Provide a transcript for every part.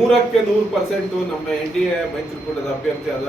ನೂರಕ್ಕೆ ನೂರು ಪರ್ಸೆಂಟ್ ನಮ್ಮ ಎನ್ ಡಿ ಎ ಮೈತ್ರಿಕೂಟದ ಅಭ್ಯರ್ಥಿಯಾದ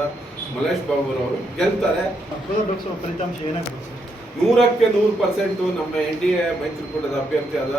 ಮಲೇಶ್ ಬಾಬುರವರು ಗೆಲ್ತಾರೆ. ಅಕ್ಟೋಬರ್ ಲೋಕಸಭಾ ಫಲಿತಾಂಶ ಏನಾಗ್ಬೋದು ಸರ್? ನೂರಕ್ಕೆ ನೂರು ಪರ್ಸೆಂಟ್ ನಮ್ಮ ಎನ್ ಡಿ ಎ ಮೈತ್ರಿಕೂಟದ ಅಭ್ಯರ್ಥಿಯಾದ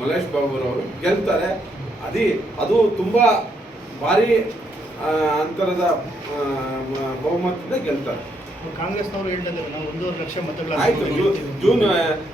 ಮಲೇಶ್ ಬಾಬುರವರು ಗೆಲ್ತಾರೆ. ಅದೇ ಅದು ತುಂಬಾ ಭಾರಿ ಅಂತರದ ಬಹುಮತದಿಂದ ಗೆಲ್ತಾರೆ. ಕಾಂಗ್ರೆಸ್ನವರು ಹೇಳ್ತಾರೆ ನಾವು ಒಂದೂವರೆ ಲಕ್ಷ ಮತಗಳ ಆಯ್ತು ಜೂ- ಜೂನ್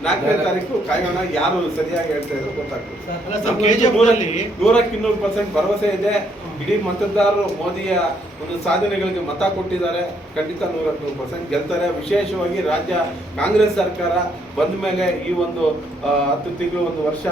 ನಾಲ್ಕನೇ ತಾರೀಕು ಕಾಯೋಣ ಯಾರು ಸರಿಯಾಗಿ ಹೇಳ್ತಾ ಇದ್ರು ಗೊತ್ತಾಗ್ತದೆ. ಅಲ್ಲ ಸರ್ ಕೆಜಿಎಫ್ ಊರಲ್ಲಿ ನೂರಕ್ಕೆ ಇನ್ನೂರು ಪರ್ಸೆಂಟ್ ಭರವಸೆ ಇದೆ. ಇಡೀ ಮತದಾರರು ಮೋದಿಯ ಒಂದು ಸಾಧನೆಗಳಿಗೆ ಮತ ಕೊಟ್ಟಿದ್ದಾರೆ. ಖಂಡಿತ ನೂರಕ್ಕೆ ನೂರು ಪರ್ಸೆಂಟ್ ಗೆಲ್ತಾರೆ. ವಿಶೇಷವಾಗಿ ರಾಜ್ಯ ಕಾಂಗ್ರೆಸ್ ಸರ್ಕಾರ ಬಂದ ಮೇಲೆ ಈ ಒಂದು ಆ, ಹತ್ತು ತಿಂಗಳು ಒಂದು ವರ್ಷ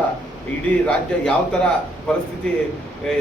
ಇಡೀ ರಾಜ್ಯ ಯಾವ ಥರ ಪರಿಸ್ಥಿತಿ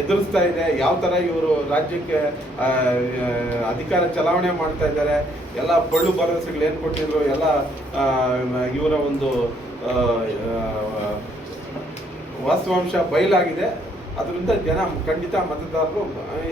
ಎದುರಿಸ್ತಾ ಇದೆ ಯಾವ ಥರ ಇವರು ರಾಜ್ಯಕ್ಕೆ ಅಧಿಕಾರ ಚಲಾವಣೆ ಮಾಡ್ತಾ ಇದ್ದಾರೆ ಎಲ್ಲ ಬಳ್ಳು ಭರವಸೆಗಳು ಏನು ಕೊಟ್ಟಿದ್ರು ಎಲ್ಲ ಇವರ ಒಂದು ವಾಸ್ತವಾಂಶ ಬಯಲಾಗಿದೆ. ಅದರಿಂದ ಜನ ಖಂಡಿತ ಮತದಾರರು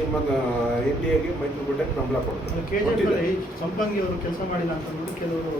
ಎನ್ ಡಿ ಎಗೆ ಮೈತ್ರಿಕೂಟಕ್ಕೆ ಬೆಂಬಲ ಕೊಡ್ತಾರೆ. ಸಂಪಂಗಿ ಅವರು ಕೆಲಸ ಮಾಡಿಲ್ಲ ಅಂತ ಕೆಲವರು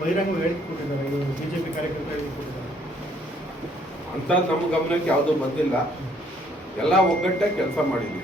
ಬಹಿರಂಗ ಹೇಳಿಕೆ ಕೊಟ್ಟಿದ್ದಾರೆ ಬಿಜೆಪಿ ಕಾರ್ಯಕರ್ತರು ಹೇಳಿಕೆ ಕೊಟ್ಟಿದ್ದಾರೆ. ಅಂತ ನಮ್ಮ ಗಮನಕ್ಕೆ ಯಾವುದೂ ಬಂದಿಲ್ಲ. ಎಲ್ಲ ಒಗ್ಗಟ್ಟೆ ಕೆಲಸ ಮಾಡಿದ್ವಿ.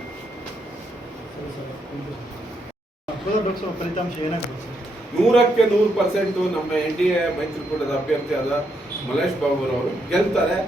ಫಲಿತಾಂಶ ನೂರಕ್ಕೆ ನೂರು ಪರ್ಸೆಂಟ್ ನಮ್ಮ ಎನ್ ಡಿ ಎ ಮೈತ್ರಿಕೂಟದ ಅಭ್ಯರ್ಥಿಯಾದ ಮಲೇಶ್ ಬಾಬುರವರು ಗೆಲ್ತಾರೆ.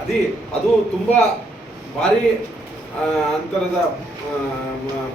ಅದೇ, ಅದು ತುಂಬಾ ಭಾರಿ ಅಂತರದ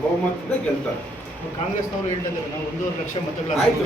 ಬಹುಮತದಿಂದ ಗೆಲ್ತಾರೆ. ಕಾಂಗ್ರೆಸ್ನವರು ಹೇಳ್ತಾರೆ ನಾವು ಒಂದೂವರೆ ಲಕ್ಷ ಮತಗಳ ಆಯ್ತು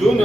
ಜೂನ್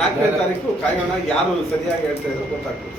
ನಾಲ್ಕನೇ ತಾರೀಕು ಕಾಯೋಣ ಯಾರು ಸರಿಯಾಗಿ ಹೇಳ್ತಾ ಇದ್ರು ಗೊತ್ತಾಗ್ತದೆ.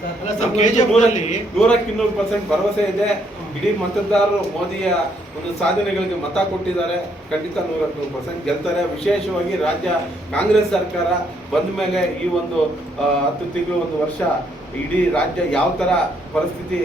ನೂರಕ್ಕೆ ಇನ್ನೂರು ಪರ್ಸೆಂಟ್ ಭರವಸೆ ಇದೆ. ಇಡೀ ಮತದಾರರು ಮೋದಿಯ ಒಂದು ಸಾಧನೆಗಳಿಗೆ ಮತ ಕೊಟ್ಟಿದ್ದಾರೆ. ಖಂಡಿತ ನೂರಕ್ಕೆ ನೂರು ಪರ್ಸೆಂಟ್ ಗೆಲ್ತಾರೆ. ವಿಶೇಷವಾಗಿ ರಾಜ್ಯ ಕಾಂಗ್ರೆಸ್ ಸರ್ಕಾರ ಬಂದ ಮೇಲೆ ಈ ಒಂದು ಹತ್ತು ತಿಂಗಳು ಒಂದು ವರ್ಷ ಇಡೀ ರಾಜ್ಯ ಯಾವ ಥರ ಪರಿಸ್ಥಿತಿ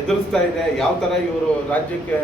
ಎದುರಿಸ್ತಾ ಇದೆ ಯಾವ ಥರ ಇವರು ರಾಜ್ಯಕ್ಕೆ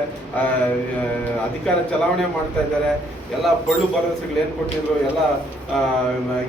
ಅಧಿಕಾರ ಚಲಾವಣೆ ಮಾಡ್ತಾ ಇದ್ದಾರೆ ಎಲ್ಲ ಬಳ್ಳು ಭರವಸೆಗಳು ಏನು ಕೊಟ್ಟಿದ್ರು ಎಲ್ಲ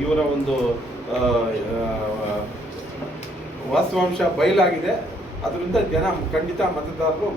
ಇವರ ಒಂದು ವಾಸ್ತವಾಂಶ ಬಯಲಾಗಿದೆ. ಅದರಿಂದ ಜನ ಖಂಡಿತ ಮತದಾರರು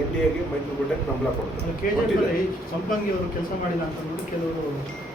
ಎನ್ ಡಿ ಎಗೆ ಮೈತ್ರಿಕೂಟಕ್ಕೆ ಬೆಂಬಲ ಕೊಡ್ತಾರೆ. ಸಂಪಂಗಿ ಅವರು ಕೆಲಸ ಮಾಡಿಲ್ಲ ಅಂತ ನೋಡಿ ಕೆಲವರು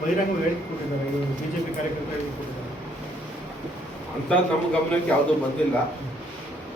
ಬಹಿರಂಗ ಹೇಳಿಕೆ ಕೊಟ್ಟಿದ್ದಾರೆ ಇದು ಬಿಜೆಪಿ ಕಾರ್ಯಕರ್ತರು ಹೇಳಿಕೆ ಕೊಟ್ಟಿದ್ದಾರೆ. ಅಂತ ನಮ್ಮ ಗಮನಕ್ಕೆ ಯಾವುದೂ ಬಂದಿಲ್ಲ.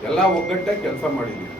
ಎಲ್ಲ ಒಗ್ಗಟ್ಟೆ ಕೆಲಸ ಮಾಡಿದ್ದೀವಿ.